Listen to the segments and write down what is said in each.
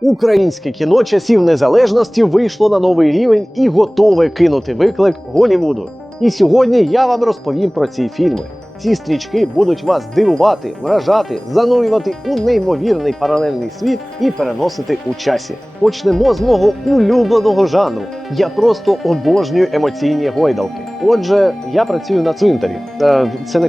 Українське кіно часів незалежності вийшло на новий рівень і готове кинути виклик Голівуду. І сьогодні я вам розповім про ці фільми. Ці стрічки будуть вас дивувати, вражати, занурювати у неймовірний паралельний світ і переносити у часі. Почнемо з мого улюбленого жанру. Я просто обожнюю емоційні гойдалки. Отже, я працюю на цвинтарі. Е, Це не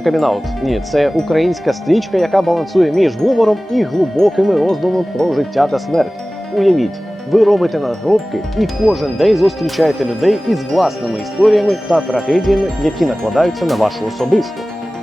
камінаут. Ні, це українська стрічка, яка балансує між гумором і глибокими роздумами про життя та смерть. Уявіть, ви робите надгробки і кожен день зустрічаєте людей із власними історіями та трагедіями, які накладаються на вашу особисту.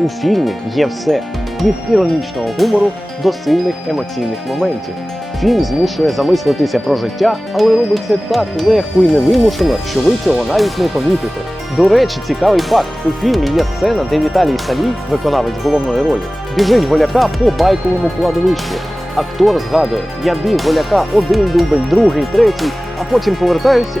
У фільмі є все від іронічного гумору до сильних емоційних моментів. Фільм змушує замислитися про життя, але робить це так легко і невимушено, що ви цього навіть не помітите. До речі, цікавий факт: у фільмі є сцена, де Віталій Салій, виконавець головної ролі, біжить голяка по байковому кладовищі. Актор згадує: я біг голяка один дубль, другий, третій, а потім повертаюся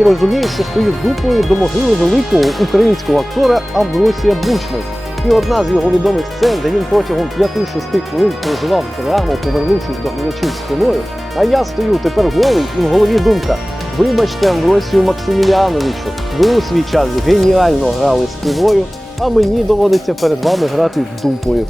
і розумію, що стою дупою до могили великого українського актора Амбросія Бучмана. І одна з його відомих сцен, де він протягом 5-6 хвилин проживав драму, повернувшись до глядачів спиною. А я стою тепер голий і в голові думка. Вибачте, Амбросію Максиміліановичу, ви у свій час геніально грали спиною, а мені доводиться перед вами грати дупою.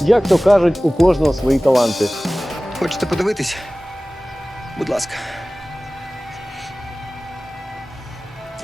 Як то кажуть, у кожного свої таланти. Хочете подивитись? Будь ласка.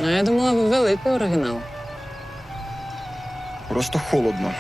Ну, я думала, ви великий оригінал. Просто холодно.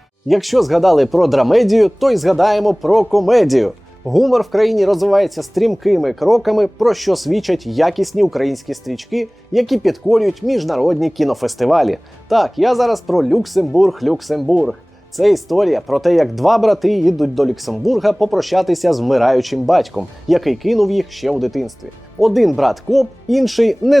Якщо згадали про драмедію, то й згадаємо про комедію. Гумор в країні розвивається стрімкими кроками, про що свідчать якісні українські стрічки, які підкорюють міжнародні кінофестивалі. Так, я зараз про Люксембург, Люксембург. Це історія про те, як два брати їдуть до Люксембурга попрощатися з вмираючим батьком, який кинув їх ще у дитинстві. Один брат коп, інший не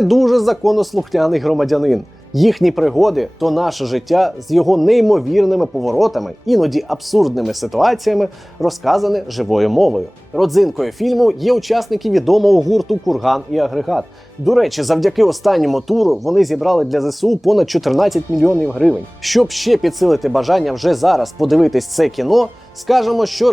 дуже законослухняний громадянин. Їхні пригоди то наше життя з його неймовірними поворотами, іноді абсурдними ситуаціями, розказане живою мовою. Родзинкою фільму є учасники відомого гурту Курган і Агрегат. До речі, завдяки останньому туру вони зібрали для ЗСУ понад 14 мільйонів гривень. Щоб ще підсилити бажання вже зараз подивитись це кіно, скажемо, що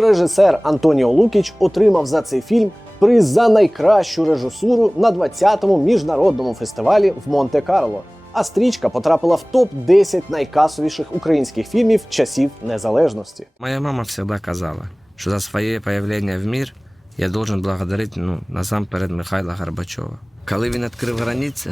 режисер Антоніо Лукіч отримав за цей фільм приз за найкращу режисуру на 20-му міжнародному фестивалі в Монте-Карло. А стрічка потрапила в топ 10 найкасовіших українських фільмів часів незалежності. Моя мама всегда казала, що за своє появлення в мир я должен благодарити ну, насамперед Михайла Горбачова. Коли він відкрив границі,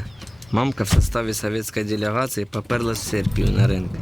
мамка в составі совєтської делегації поперлась в Сербію на ринки.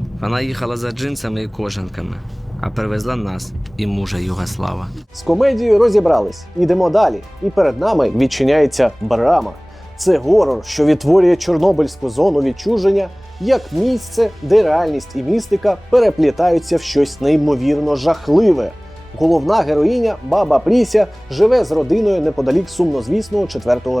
Вона їхала за джинсами і кожанками, а привезла нас і мужа Югослава. З комедією розібрались. Ідемо далі. І перед нами відчиняється брама. Це горор, що відтворює Чорнобильську зону відчуження як місце, де реальність і містика переплітаються в щось неймовірно жахливе. Головна героїня, баба Пріся, живе з родиною неподалік сумнозвісного четвертого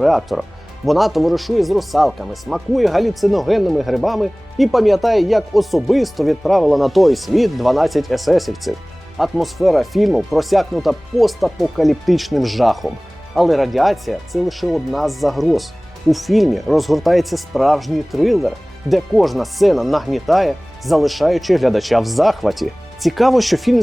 реактора. Вона товаришує з русалками, смакує галюциногенними грибами і пам'ятає, як особисто відправила на той світ 12 есесівців. Атмосфера фільму просякнута постапокаліптичним жахом. Але радіація це лише одна з загроз. У фільмі розгортається справжній трилер, де кожна сцена нагнітає, залишаючи глядача в захваті. Цікаво, що фільм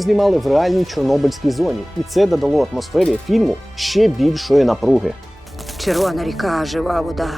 знімали в реальній Чорнобильській зоні, і це додало атмосфері фільму ще більшої напруги. Червона ріка, жива вода,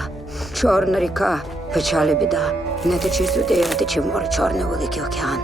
чорна ріка, печалі біда. Не течи сюди, а течи в море чорне великий океан.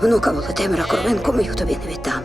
Внука Володимира Кровинку мою тобі не віддам.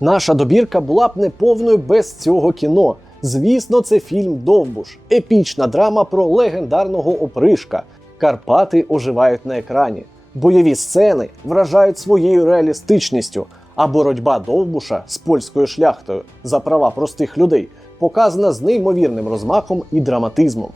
Наша добірка була б неповною без цього кіно. Звісно, це фільм Довбуш, епічна драма про легендарного опришка. Карпати оживають на екрані. Бойові сцени вражають своєю реалістичністю, а боротьба Довбуша з польською шляхтою за права простих людей показана з неймовірним розмахом і драматизмом.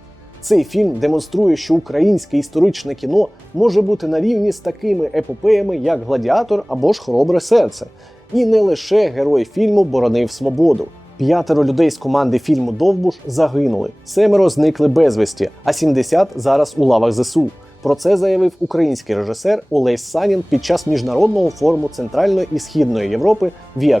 Цей фільм демонструє, що українське історичне кіно може бути на рівні з такими епопеями, як Гладіатор або ж Хоробре серце. І не лише герой фільму боронив свободу. П'ятеро людей з команди фільму Довбуш загинули, семеро зникли безвісті, а 70 зараз у лавах ЗСУ. Про це заявив український режисер Олесь Санін під час міжнародного форуму Центральної і Східної Європи Віа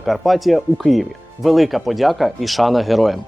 Карпатія у Києві. Велика подяка і шана героям.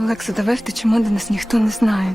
Олекса, давай втечемо, де нас ніхто не знає.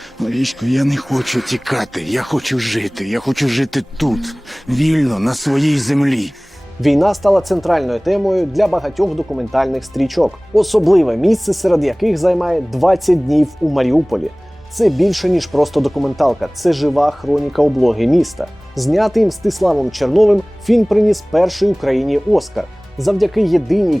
Марічко, я не хочу тікати. Я хочу жити. Я хочу жити тут, вільно, на своїй землі. Війна стала центральною темою для багатьох документальних стрічок, особливе місце серед яких займає 20 днів у Маріуполі. Це більше ніж просто документалка, це жива хроніка облоги міста. Знятий Мстиславом Черновим фільм приніс перший Україні Оскар. Завдяки єдиній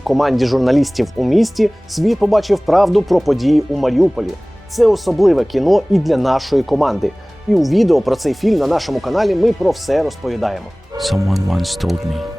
команді журналістів у місті світ побачив правду про події у Маріуполі. Це особливе кіно і для нашої команди. І у відео про цей фільм на нашому каналі ми про все розповідаємо. Someone once told me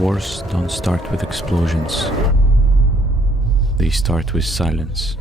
wars don't start with explosions, they start with silence.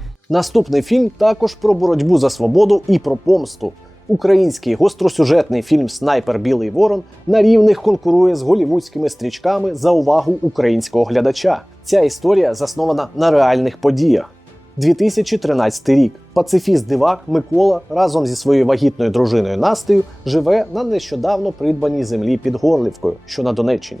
Наступний фільм також про боротьбу за свободу і про помсту. Український гостросюжетний фільм Снайпер Білий Ворон на рівних конкурує з голівудськими стрічками за увагу українського глядача. Ця історія заснована на реальних подіях. 2013 рік. Пацифіст дивак Микола разом зі своєю вагітною дружиною Настею живе на нещодавно придбаній землі під Горлівкою, що на Донеччині.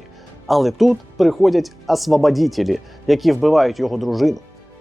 Але тут приходять освободітелі, які вбивають його дружину.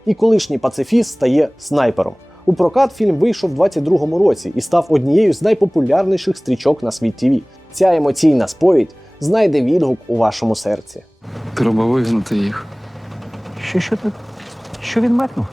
І колишній пацифіст стає снайпером. У прокат фільм вийшов у 22-му році і став однією з найпопулярніших стрічок на світ ТВ. Ця емоційна сповідь знайде відгук у вашому серці. Треба вигнати їх. Що, що ти? Що він метнув?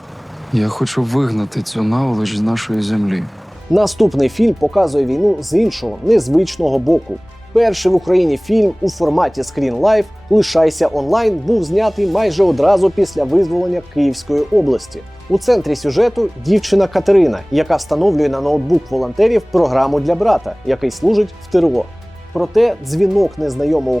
Я хочу вигнати цю наволоч з нашої землі. Наступний фільм показує війну з іншого незвичного боку. Перший в Україні фільм у форматі Life Лишайся онлайн був знятий майже одразу після визволення Київської області. У центрі сюжету дівчина Катерина, яка встановлює на ноутбук волонтерів програму для брата, який служить в ТРО. Проте дзвінок незнайомого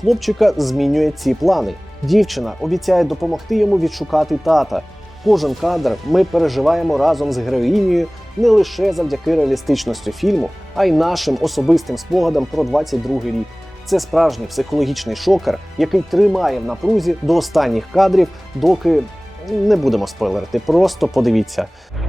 хлопчика змінює ці плани. Дівчина обіцяє допомогти йому відшукати тата. Кожен кадр ми переживаємо разом з героїнею не лише завдяки реалістичності фільму, а й нашим особистим спогадам про 22 рік. Це справжній психологічний шокер, який тримає в напрузі до останніх кадрів, доки не будемо спойлерити. Просто подивіться.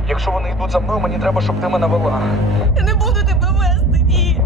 Якщо вони йдуть за мною, мені треба, щоб ти мене вела. Я не буду тебе вести, ні.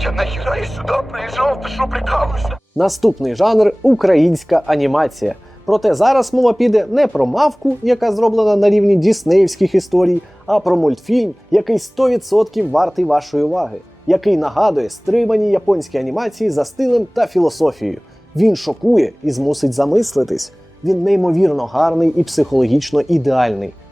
Я нахіра я сюди приїжджав, ти що прикалуєшся? Наступний жанр українська анімація. Проте зараз мова піде не про мавку, яка зроблена на рівні діснеївських історій, а про мультфільм, який 100% вартий вашої уваги, який нагадує стримані японські анімації за стилем та філософією. Він шокує і змусить замислитись. Він неймовірно гарний і психологічно ідеальний.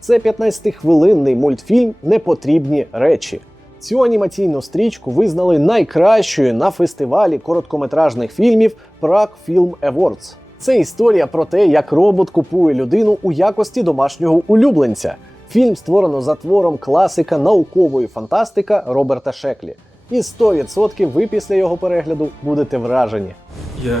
Це 15-хвилинний мультфільм Непотрібні речі. Цю анімаційну стрічку визнали найкращою на фестивалі короткометражних фільмів Prague Film Awards. Це історія про те, як робот купує людину у якості домашнього улюбленця. Фільм створено за твором класика наукової фантастика Роберта Шеклі. І 100% ви після його перегляду будете вражені. Я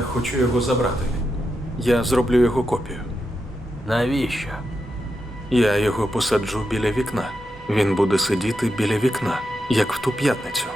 хочу його забрати. Я зроблю його копію. Навіщо? Я його посаджу біля вікна. Він буде сидіти біля вікна, як в ту п'ятницю,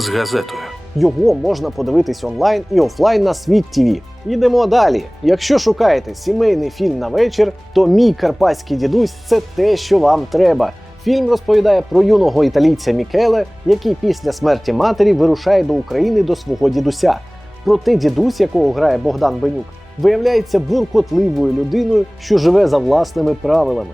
з газетою. Його можна подивитись онлайн і офлайн на світ ТВ. Йдемо далі. Якщо шукаєте сімейний фільм на вечір, то мій карпатський дідусь це те, що вам треба. Фільм розповідає про юного італійця Мікеле, який після смерті матері вирушає до України до свого дідуся. Проте дідусь, якого грає Богдан Бенюк, виявляється буркотливою людиною, що живе за власними правилами.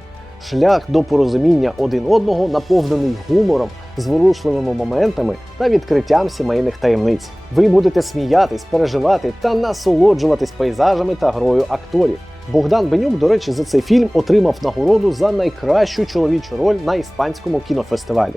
Шлях до порозуміння один одного наповнений гумором, зворушливими моментами та відкриттям сімейних таємниць. Ви будете сміятись, переживати та насолоджуватись пейзажами та грою акторів. Богдан Бенюк, до речі, за цей фільм отримав нагороду за найкращу чоловічу роль на іспанському кінофестивалі.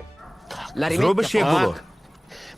Зробиш, як було?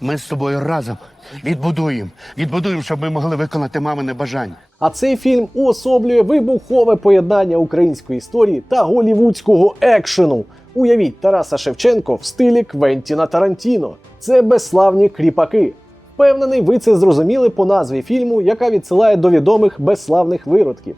Ми з тобою разом відбудуємо. Відбудуємо, щоб ми могли виконати мамине бажання. А цей фільм уособлює вибухове поєднання української історії та голівудського екшену. Уявіть Тараса Шевченко в стилі Квентіна Тарантіно. Це безславні кріпаки. Впевнений, ви це зрозуміли по назві фільму, яка відсилає до відомих безславних виродків.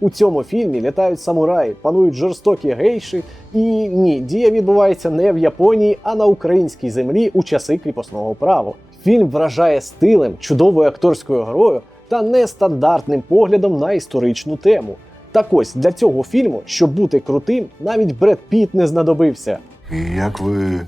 У цьому фільмі літають самураї, панують жорстокі гейші, і ні, дія відбувається не в Японії, а на українській землі у часи кріпосного права. Фільм вражає стилем, чудовою акторською грою та нестандартним поглядом на історичну тему. Так ось для цього фільму, щоб бути крутим, навіть Бред Піт не знадобився. І як ви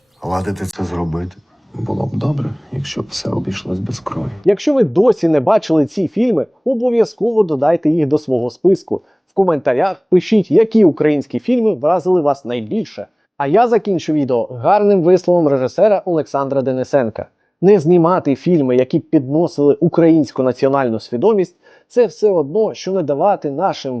ладите це зробити? Було б добре, якщо б все обійшлось без крові. Якщо ви досі не бачили ці фільми, обов'язково додайте їх до свого списку. В коментарях пишіть, які українські фільми вразили вас найбільше. А я закінчу відео гарним висловом режисера Олександра Денисенка. Не знімати фільми, які підносили українську національну свідомість, це все одно, що не давати нашим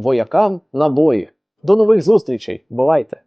воякам набої. До нових зустрічей, бувайте!